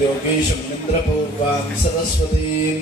योगेशम् इन्द्रपूर्वां सरस्वतीं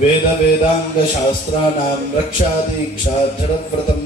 वेदवेदाङ्गशास्त्राणां रक्षादीक्षाधरव्रतम्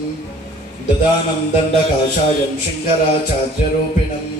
ददानं दण्डकाशायं शङ्कराचार्यरूपिणम्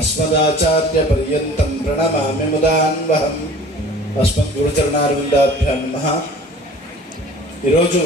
अस्मदाचार्यपर्यन्तं प्रणमामि मुदान्वहम् అస్మద్గురుచరణారవిందాభ్యాం నమ ఈరోజు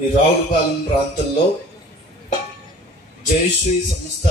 ఈ రావులపాలెం ప్రాంతంలో జయశ్రీ సంస్థ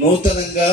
నూతనంగా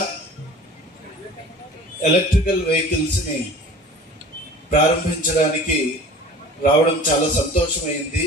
ఎలక్ట్రికల్ వెహికల్స్ని ప్రారంభించడానికి రావడం చాలా సంతోషమైంది.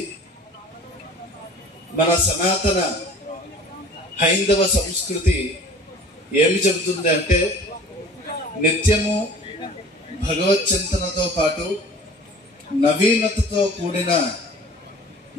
మన సనాతన హైందవ సంస్కృతి ఏమి చెబుతుంది అంటే నిత్యము భగవచ్చింతనతో పాటు నవీనతతో కూడిన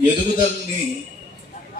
ఎదుగుదలని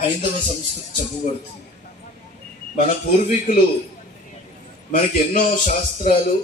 హైందవ సంస్కృతి చెప్పబడుతుంది. మన పూర్వీకులు మనకి ఎన్నో శాస్త్రాలు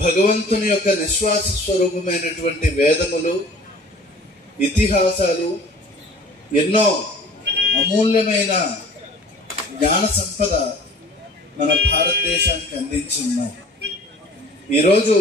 భగవంతుని యొక్క నిశ్వాస స్వరూపమైనటువంటి వేదములు ఇతిహాసాలు ఎన్నో అమూల్యమైన జ్ఞాన సంపద మన భారతదేశానికి అందించి ఈరోజు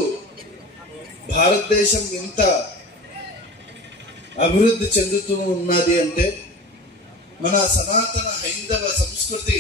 భారతదేశం ఇంత అభివృద్ధి చెందుతూ ఉన్నది అంటే మన సనాతన హైందవ సంస్కృతి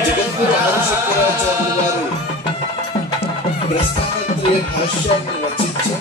జగద్గురు ఆదిశంకరాచార్యులు వారు ప్రస్థానత్రయ భాష్యాన్ని రచించి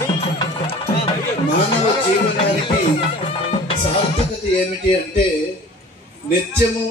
మానవ జీవనానికి సార్థకత ఏమిటి అంటే నిత్యము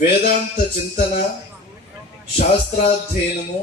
వేదాంత చింతన శాస్త్రాధ్యయనము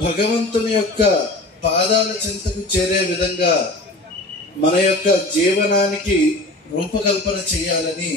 భగవంతుని యొక్క పాదాల చింతకు చేరే విధంగా మన యొక్క జీవనానికి రూపకల్పన చేయాలని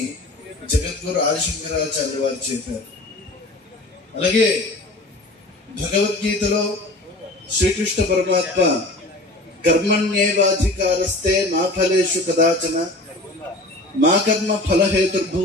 జగద్గురు ఆదిశంకరాచార్య వారు చెప్పారు. అలాగే భగవద్గీతలో శ్రీకృష్ణ పరమాత్మ కర్మణ్యేవాధికారస్తే మా ఫలేషు కదాచన మా కర్మ ఫలహేతుర్భూ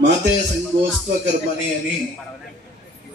మాతే సంగోస్త్వ కర్మని అని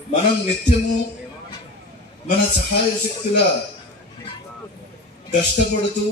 మనం నిత్యము మన సహాయ శక్తుల కష్టపడుతూ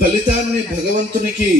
ఫలితాన్ని భగవంతునికి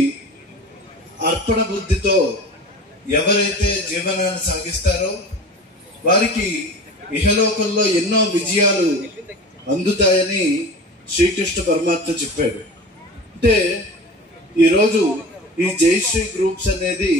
అర్పణ బుద్ధితో ఎవరైతే జీవనాన్ని సాగిస్తారో వారికి ఇహలోకంలో ఎన్నో విజయాలు అందుతాయని శ్రీకృష్ణ పరమాత్మ చెప్పాడు. అంటే ఈరోజు ఈ జయశ్రీ గ్రూప్స్ అనేది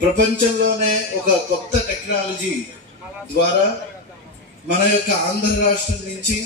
ప్రపంచంలోనే ఒక కొత్త టెక్నాలజీ ద్వారా మన యొక్క ఆంధ్ర రాష్ట్రం నుంచి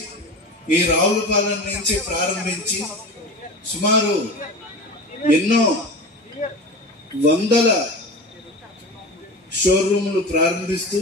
ఈ రావులపాలెం నుంచి ప్రారంభించి సుమారు ఎన్నో వందల షోరూములు ప్రారంభిస్తూ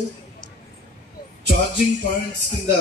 ఛార్జింగ్ పాయింట్స్ కింద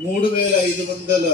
మూడు వేల ఐదు వందల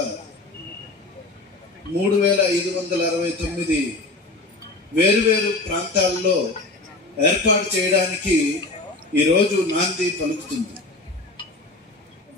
మూడు వేల ఐదు వందల అరవై తొమ్మిది వేరువేరు ప్రాంతాల్లో ఏర్పాటు చేయడానికి ఈరోజు నాంది పలుకుతుంది.